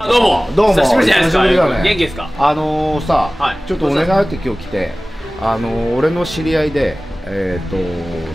あどうも。どうも。久しぶりじゃないですかね。元気ですか？あのー、さ、はい。ちょっとお願いって今日来てあのー、俺の知り合いでえっ、と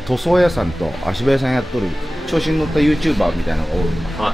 塗装屋さんと足場屋さんやっとる調子に乗った YouTuber みたいなのが多いの。は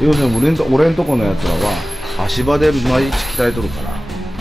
い。要するに俺んと俺んとこのやつらは足場で毎日鍛えとるから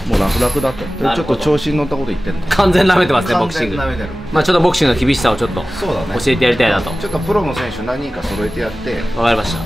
もう楽々だと。でちょっと調子に乗ったこと言ってんの。完全舐めてますねボクシング。完全に舐めてる。まあちょっとボクシングの厳しさをちょっとそうだね。教えてやりたいなと。ちょっとプロの選手何人か揃えてやって。うんわかりました。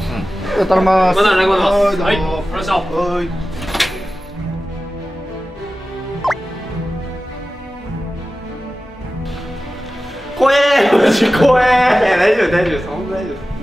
じゃあ頼みます。またお願いしますはいどうも。はいわかりましたはい。怖えマジ怖え大丈夫大丈夫。そんな大丈夫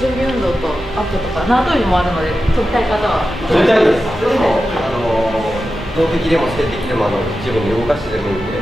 準備運動とアップとか縄跳びもあるので飛びたい方は取りたいですあの動的でも性的でもあの自分で動かしてでもいいんで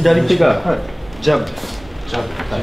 左手がジャブ。ジャブ。はい。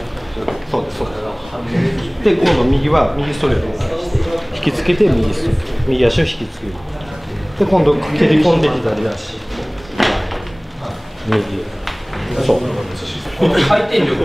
そうです。そうです。で、今度右は右ストレート。引きつけて右ストレート。右足を引きつける。で、今度蹴り込んで左足。右。そう。回転力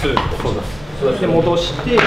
そうです。で、戻して、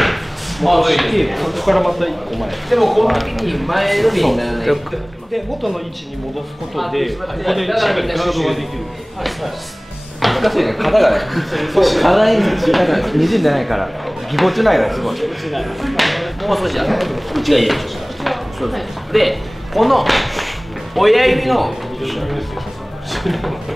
戻して、ここからまた一個前。でもこの時に前のめりにならないで、元の位置に戻すことで、ここでしっかりガードができる。難しいね肩がね肩になんかにじんでないからぎこちないからすごいもう少しだ内がいいでしょそうですでこの親指の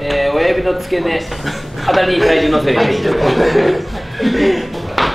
えー、親指の付け根あたりに体重乗せる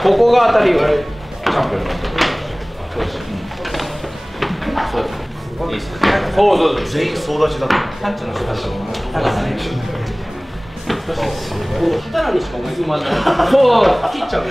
ここが当たりよそうですそう。そう。そう。全員総立ちだった刀にしか思いつまんないそう。切っちゃう。よ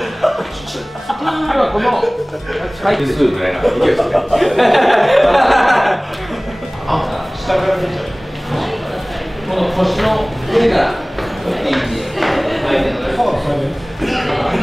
今この回数ぐらいな勢いですねこの腰の上から取っていって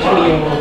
ち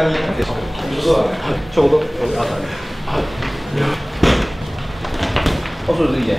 村上ってちょうど。あそれでいいね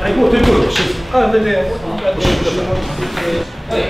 はい、もう手袋をしいです。あ、全然。はい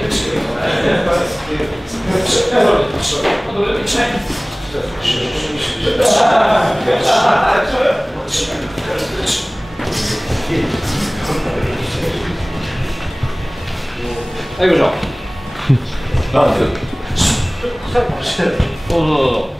行きましょうそう そうそうそう。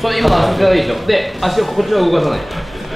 それ今の足がいいでしょ。で足をこっちは動かさない。は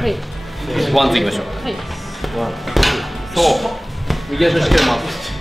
い。ワンツーいきましょう。はい。そう。右足をしっかり回す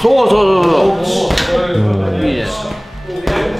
そうそうそうそう。いいじゃないですか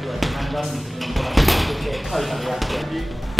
dua teman dan mengumpulkan tiket hal yang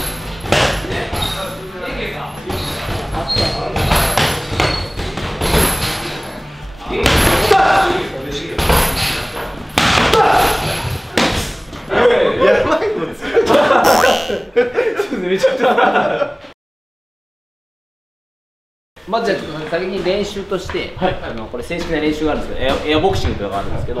まずじゃあ先に練習として、あのこれ正式な練習があるんですけどエアエアボクシングというのがあるんですけど、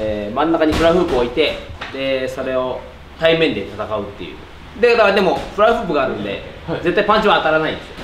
えー真ん中にフラフープを置いてでそれを対面で戦うっていう。でだからでもフラフープがあるんで、絶対パンチは当たらないんですよ。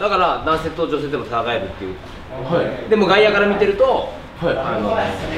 だから男性と女性でも戦えるっていう、でも外野から見てると、あの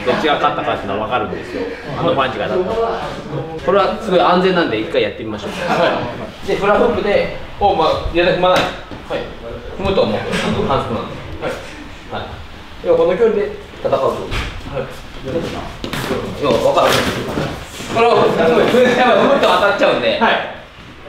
どっちが勝ったかっていうのは分かるんですよ。あのパンチが当たった。らこれはすごい安全なんで一回やってみましょう、でフラフープでおまあや踏まない、踏むと思う反則なんではい、要はこの距離で戦うとはい要は分かるこれを踏むやばい踏むと当たっちゃうんで、はい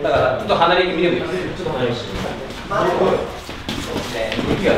だからちょっと離れ気味でもいいですちょっと離れ気味そうですね息が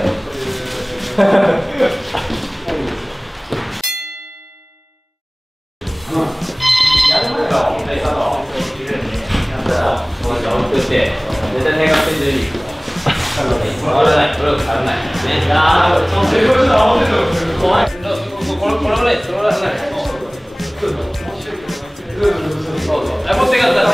ね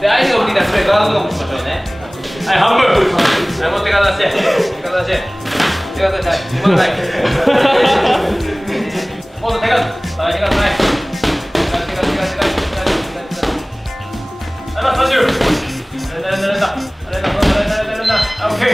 で、相手が振り出すガードが持ちましょうね。はい、半分。はい、持ってから出して。手から出して。手から出して。はい、うまくない。もっと手が、はい、手がない。手が、手が、手が、手が、手が、手が。はい、まあ、三十。連打、連打、連打。連打、連打、連打、連打。あ、オッケー。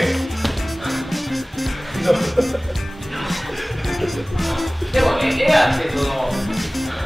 でも、エエアって、その。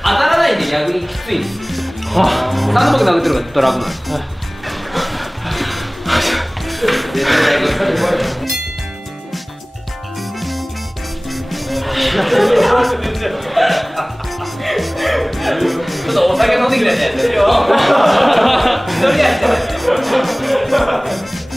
当たらないんで、逆にきついんです。サンドバッグ殴ってるのがドラグなんです。ちょっとお酒飲んできたやつや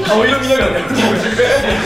ですね。はい、ポケが。左足回さないように。しっかり決める。違う違う違う。おお、いいです。いいよ。打って打って打って。オッケー。ブギめっちゃうまい。顔色見ながら。ね。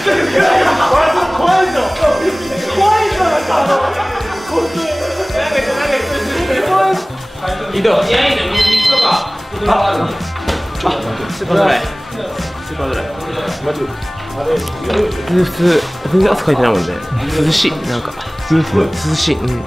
怖い。移動。いやいいの、水とか。あ、ある。スーパードライ。スーパードライ。普通普通汗かいてないもんね涼しいなんか涼しい涼しいうん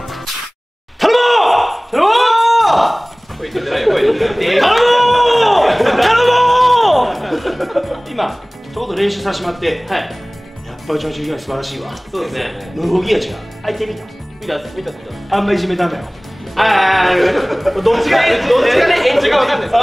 練習させてもらって、やっぱうちの従業員素晴らしいわ。そうですね。動きが違う相手見た。見た、見た、見た。あんまいじめたんだよ。ああ、どっちが、どっちがね、エッジがわかんないです。あ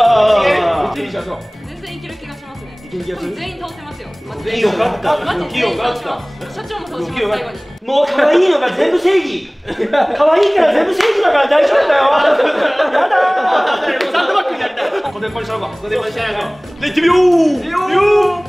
あ全然いける気がしますね。いける気がする？全員倒せますよ。マジでいいよかった。マジでいいよかった。社長も倒します最後に。もう可愛いのが全部正義。可愛いから全部正義だから大丈夫だよ。やだー。サンドバッグになりたい。これこれしようか。これこれしようで行ってみよう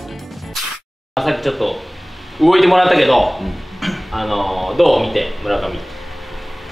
さっきちょっと動いてもらったけど、あのーどう見て村上？い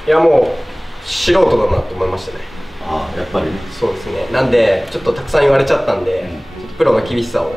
やもう素人だなと思いましたね。ああやっぱりね。そうですね。なんでちょっとたくさん言われちゃったんで、ちょっとプロの厳しさを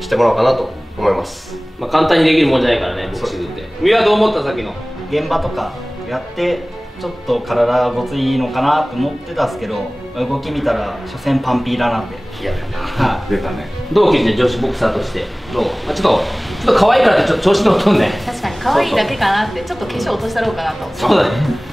してもらおうかなと思います。まあ簡単にできるもんじゃないからね、ボクシングって。みはどう思った？さっきの。現場とかやってちょっと体ごついのかなって思ってたんですけど動き見たら所詮パンピーだなっていやは出たね。同期で女子ボクサーとして。どう、まあ、ちょっとちょっと可愛いからってちょ調子乗っとんね確かに可愛いだけかなってちょっと化粧落としたろうかなと。そうだね。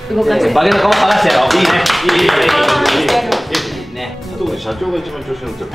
動かして。バケの顔剥がしてやろう。いいね。いいね。いいね。特に社長が一番調子乗ってる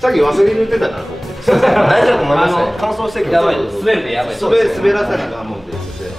さっき忘れに言ってたからここ大丈夫と思いますね。あの乾燥してるやばい滑るでやばい滑滑らさなあかんもんで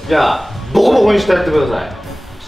じゃあボコボコにしてやってくださ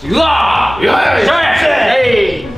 い。うわー！いやいやい。や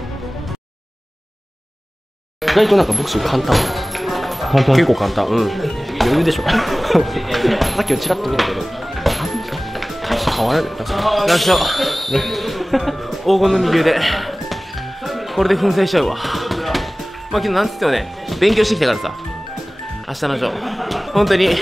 意外となんかボクシング簡単。結構簡単。うん。余裕でしょ。さっきもちらっと見たけど。大して変わらない。よいしょ黄金の右腕。これで粉砕しちゃうわ。まあけどなんつってもね勉強してきたからさ。明日のジョー。本当に。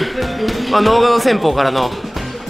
まあ能賀の戦法からの、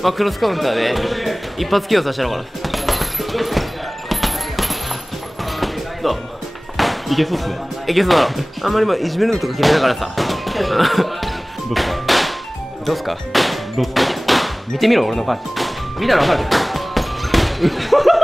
まあ、クロスカウンターで一発 KO させてやろうかな。どう？いけそうっすね。いけそうだろ。あんまりまあいじめるのとか嫌いだからさ。どうっすか。どうすか？どうっすか。見てみろ俺のパンチ見たらわかる。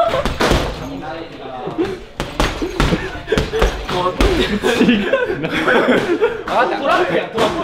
こったトラックやトラック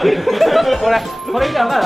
これこれいいか分かる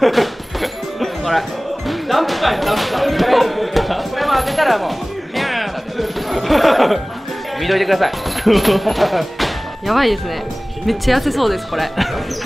これこれ。ダンプカーダンプカー。これも当てたらもう。ビャーン見といてください。やばいですね。めっちゃ痩せそうですこれ。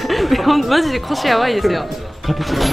マジで腰やばいですよ。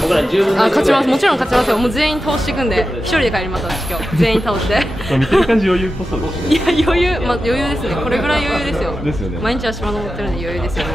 僕ら十分あ勝ちます。もちろん勝ちますよ。もう全員倒していくんで。一人で帰ります私今日。全員倒して。見てる感じ余裕っぽそう。ですいや余裕まあ余裕ですねこれぐらい余裕ですよですよね毎日足場登ってるんで余裕ですよ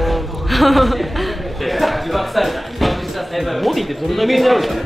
ボディってどれだけになるんですか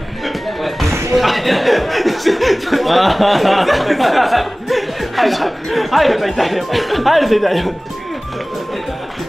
入ると痛いよ入ると痛いよ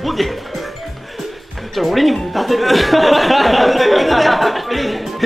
ボディちょ俺にも打たせる。ヘ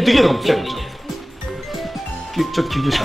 ッドギアとかもつけるんですかきゅちょっと救急車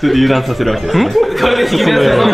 それで油断させるわけですね。これでそのような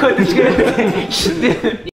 こうやって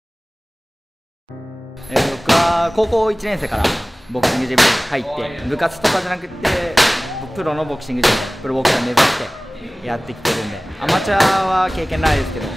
高校1年生からボクシングジムに入って部活とかじゃなくてプロのボクシングジムプロボクサー目指してやってきてるんでアマチュアは経験ないですけどプ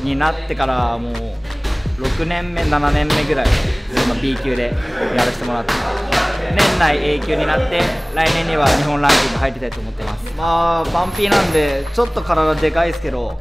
ロになってからもう6年目7年目ぐらい今 B 級でやらせてもらって年内 A 級になって来年には日本ランキング入りたいと思ってます。まあパンピーなんでちょっと体でかいですけど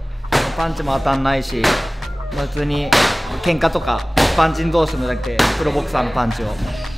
パンチも当たんないしまあ、普通に喧嘩とか一般人同士のじゃなくてプロボクサーのパンチを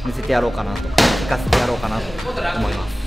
見せてやろうかなと聞かせてやろうかなと思います。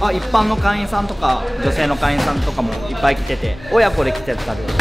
あ一般の会員さんとか女性の会員さんとかもいっぱい来てて親子で来てたりとか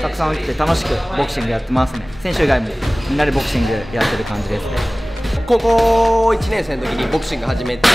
たくさん来て楽しくボクシングやってますね。選手以外もみんなでボクシングやってる感じです。ね高校1年生の時にボクシング始めて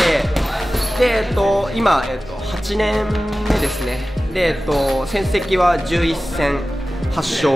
で、えっと、今、えっと、8年目ですね。で、えっと、戦績は11戦8勝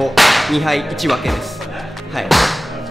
2敗1分けです、は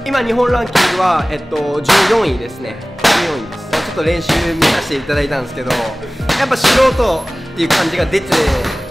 い、今日本ランキングは、えっと、14位ですね。14位です。ちょっと練習見させていただいたんですけどやっぱ素人っていう感じが出て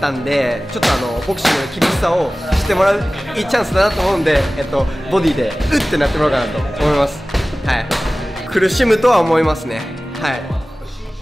たんでちょっとあのボクシングの厳しさを知ってもらういいチャンスだなと思うんで、えっと、ボディでうってなってもらおうかなと思います。はい。苦しむとは思いますね。はい。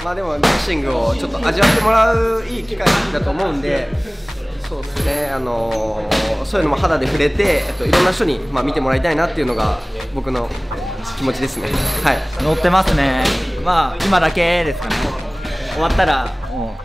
まあでもボクシングをちょっと味わってもらういい機会だと思うんでそうですね。あのーそういうのも肌で触れて、えっと、いろんな人に、まあ、見てもらいたいなっていうのが僕の気持ちですね。はい。乗ってますね。まあ今だけですかね。終わったらも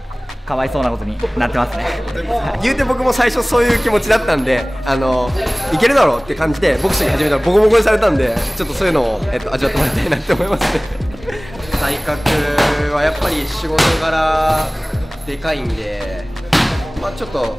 うかわいそうなことになってますね。言うて僕も最初そういう気持ちだったんであのいけるだろうって感じでボクシング始めたらボコボコにされたんでちょっとそういうのを、えっと、味わってもらいたいなって思いますね。体格はやっぱり仕事柄でかいんでまあちょっと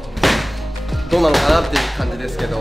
どうなのかなっていう感じですけど、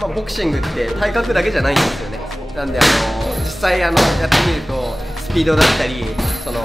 まあ、ボクシングって体格だけじゃないんですよね。なんであの実際あのやってみるとスピードだったりその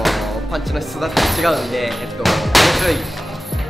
パンチの質だったり違うんで、えっと、面白い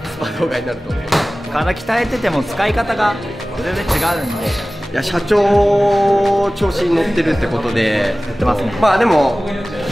スパ動画になると思います。体鍛えてても使い方が全然違うんで。いや社長調子に乗ってるってことで。やってますね。まあでも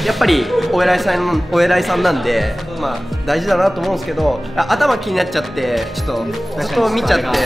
やっぱりお偉いさんお偉いさんなんでまあ大事だなと思うんですけどあ頭気になっちゃってちょっとずっと見ちゃって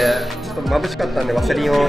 ちょっと眩しかったんでワセリンを終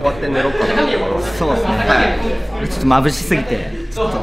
わって寝ろうかなと思います。そうですね、はい、ちょっと眩しすぎてちょっと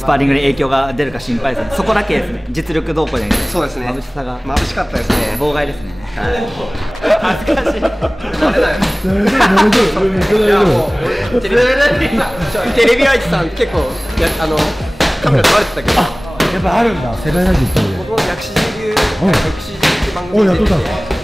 スパーリングに影響が出るか心配ですね。そこだけですね。実力どうこうじゃなくてそうですね。眩しさが。眩しかったですね。妨害ですね。恥ずかしい。い。やもうテレビテレビライトさん結構やあのカメラ撮られてたけど。やっぱあるんだ。世代ラジオって僕も薬師寺流薬師寺って番組おやっと出てっ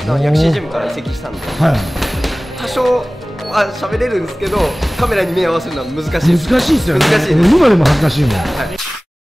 たのて薬師ジムから移籍したんで。はい。多少あ喋れるんですけどカメラに目を合わせるのは難しい難しいですよね。難しいです。今でも恥ずかしいもん。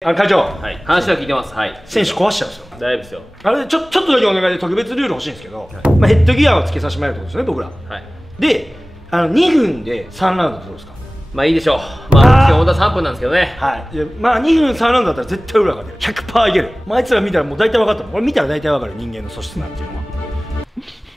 あ会長。はい。話は聞いてます。はい。選手壊しちゃうんですよ。大丈夫ですよ。あれちょちょっとだけお願いで特別ルール欲しいんですけど、まあ、ヘッドギアをつけさせてもらえるってことですよね僕ら。はい。であの2分で3ラウンドってどうですか？まあいいでしょう。まあ今日本当は3分なんですけどね。はい。いやまあ2分3ラウンドだったら絶対裏が出る。100%いける、まあ、あいつら見たらもう大体分かったもん俺見たら大体分かる人間の素質なんていうのは。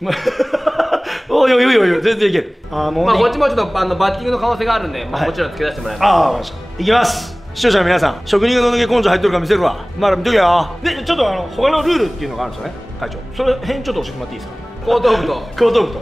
まあおいおいおいおい全然いける。あーもう、まあこっちもちょっとあのバッティングの可能性があるんで、まあ、はい。もちろんつけ出してもらいますああ分かりました。いきます。視聴者の皆さん職人がどんだけ根性入ってるか見せるわ。まだ見とけよ。でちょっとあの他のルールっていうのがあるんですよね。会長。それ辺ちょっと教えてもらっていいですか？後頭部と。後頭部と。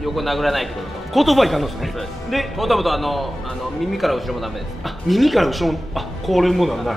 横殴らないってことと後頭部はいかんのですね。そうです。で後頭部とあのあの耳から後ろもダメです。耳から後ろもあこれもなんだ、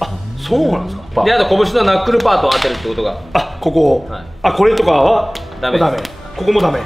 あそうなんですか。であと拳のナックルパートを当てるってことが。あここ、はい。あこれとかはダメダメ。ここもダメ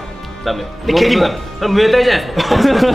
ダメ。で蹴りも。それムエタイじゃないですか。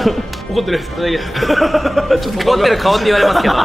怒ってないですか怒ってる顔って言われますけど。怒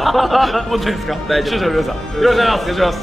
ってないですか？大丈夫。視聴者の皆さんよろしくお願いします。お願いします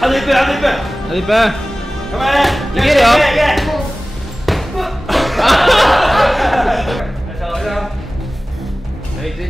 あと1分あと1分あと1分頑張れ。いけるよ。いけい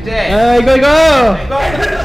け はい行こう。行こう